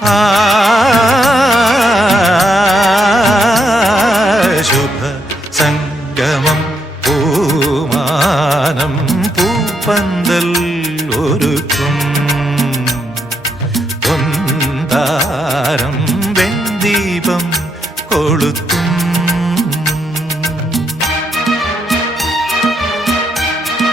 啊。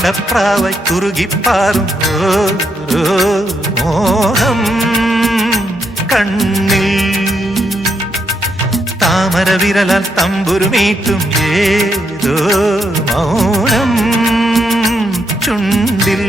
മാടപ്രാവായി കുറുകിപ്പാറും ഓരോ മോഹം കണ്ണിൽ താമര വിരലാൽ തമ്പുരുമീട്ടും ഏതോ മൗനം ചുണ്ടിൽ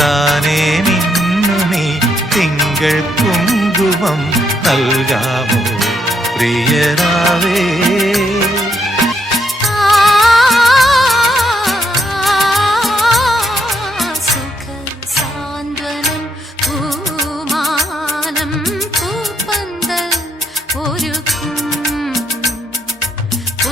താനേ മിന്നുമീ തിങ്കൾ കുങ്കുമം നൽകാമോ പ്രിയരാവേ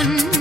one.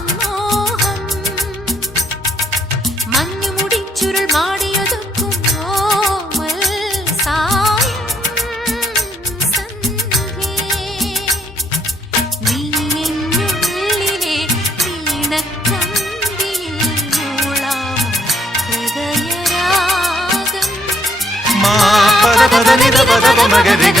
പദ നിധ പദ പ മഗരി ഗ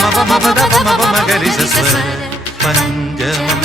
മ പ മ പദ പ മ പ മഗരി സ സ്വര പഞ്ചമം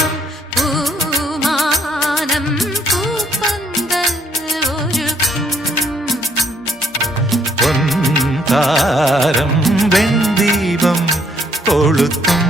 പൂമാനം പൂപ്പന്തൽ ഒരുക്കും പൊൻതാരം വെൺദീപം കൊളുത്തും.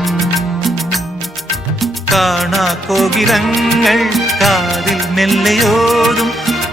കാണാ കാതിൽ മെല്ലയോതും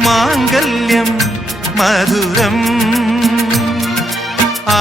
മാംഗല്യം മധുരം. ആ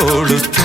കൊടുത്തു